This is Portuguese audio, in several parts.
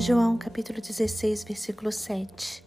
João capítulo 16, versículo 7.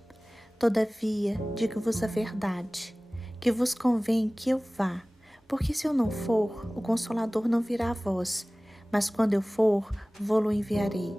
Todavia, digo-vos a verdade, que vos convém que eu vá, porque se eu não for, o Consolador não virá a vós, mas quando eu for, vou-lo enviarei.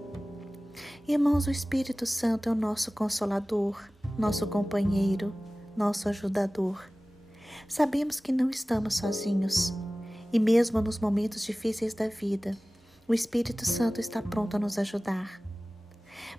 Irmãos, o Espírito Santo é o nosso Consolador, nosso companheiro, nosso ajudador. Sabemos que não estamos sozinhos, e mesmo nos momentos difíceis da vida, o Espírito Santo está pronto a nos ajudar.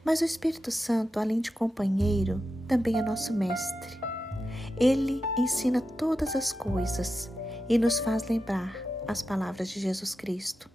Mas o Espírito Santo, além de companheiro, também é nosso mestre. Ele ensina todas as coisas e nos faz lembrar as palavras de Jesus Cristo.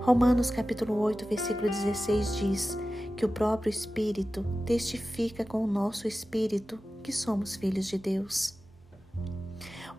Romanos capítulo 8, versículo 16 diz que o próprio Espírito testifica com o nosso espírito que somos filhos de Deus.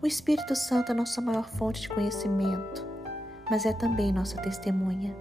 O Espírito Santo é nossa maior fonte de conhecimento, mas é também nossa testemunha.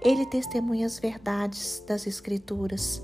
Ele testemunha as verdades das Escrituras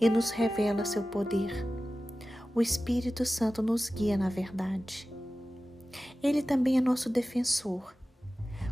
e nos revela seu poder. O Espírito Santo nos guia na verdade. Ele também é nosso defensor.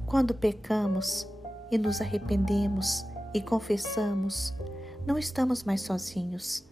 Quando pecamos e nos arrependemos e confessamos, não estamos mais sozinhos.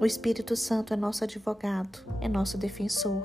O Espírito Santo é nosso advogado, é nosso defensor.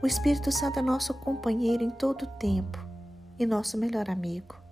O Espírito Santo é nosso companheiro em todo o tempo e nosso melhor amigo.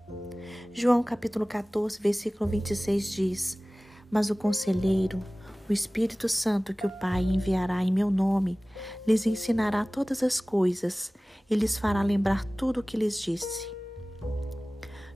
João capítulo 14, versículo 26 diz: Mas o conselheiro, o Espírito Santo que o Pai enviará em meu nome, lhes ensinará todas as coisas e lhes fará lembrar tudo o que lhes disse.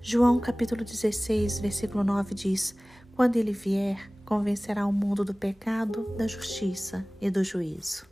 João capítulo 16, versículo 9 diz: Quando ele vier, convencerá o mundo do pecado, da justiça e do juízo.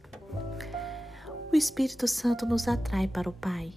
O Espírito Santo nos atrai para o Pai.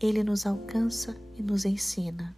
Ele nos alcança e nos ensina.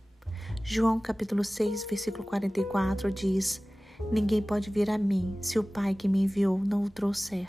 João capítulo 6, versículo 44 diz: Ninguém pode vir a mim se o Pai que me enviou não o trouxer.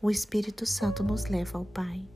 O Espírito Santo nos leva ao Pai.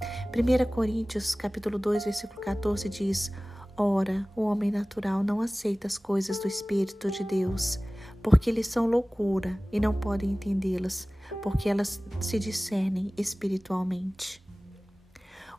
1 Coríntios capítulo 2, versículo 14 diz: Ora, o homem natural não aceita as coisas do Espírito de Deus, porque eles são loucura e não podem entendê-las, porque elas se discernem espiritualmente.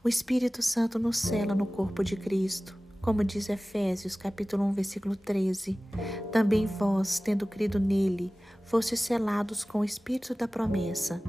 O Espírito Santo nos cela no corpo de Cristo como diz Efésios capítulo 1, versículo 13, também vós, tendo crido nele, fostes selados com o espírito da promessa.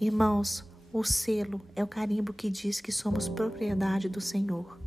Irmãos, o selo é o carimbo que diz que somos propriedade do Senhor.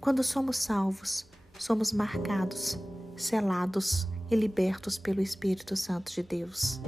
Quando somos salvos, somos marcados, selados e libertos pelo Espírito Santo de Deus.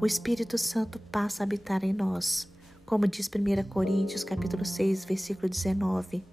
O Espírito Santo passa a habitar em nós, como diz 1 Coríntios capítulo 6, versículo 19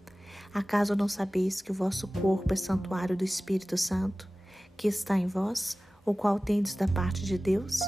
Acaso não sabeis que o vosso corpo é santuário do Espírito Santo, que está em vós, o qual tendes da parte de Deus?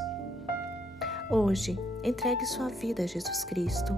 Hoje, entregue sua vida a Jesus Cristo.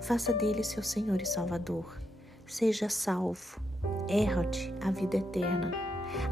Faça dele seu Senhor e Salvador. Seja salvo. Erra-te a vida eterna.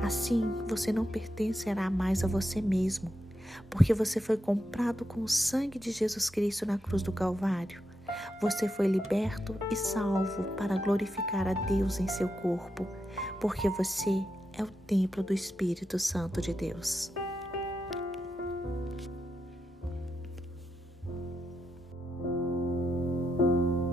Assim, você não pertencerá mais a você mesmo, porque você foi comprado com o sangue de Jesus Cristo na cruz do Calvário. Você foi liberto e salvo para glorificar a Deus em seu corpo, porque você é o templo do Espírito Santo de Deus.